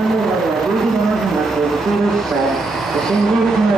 新宿の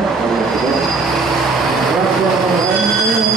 方です。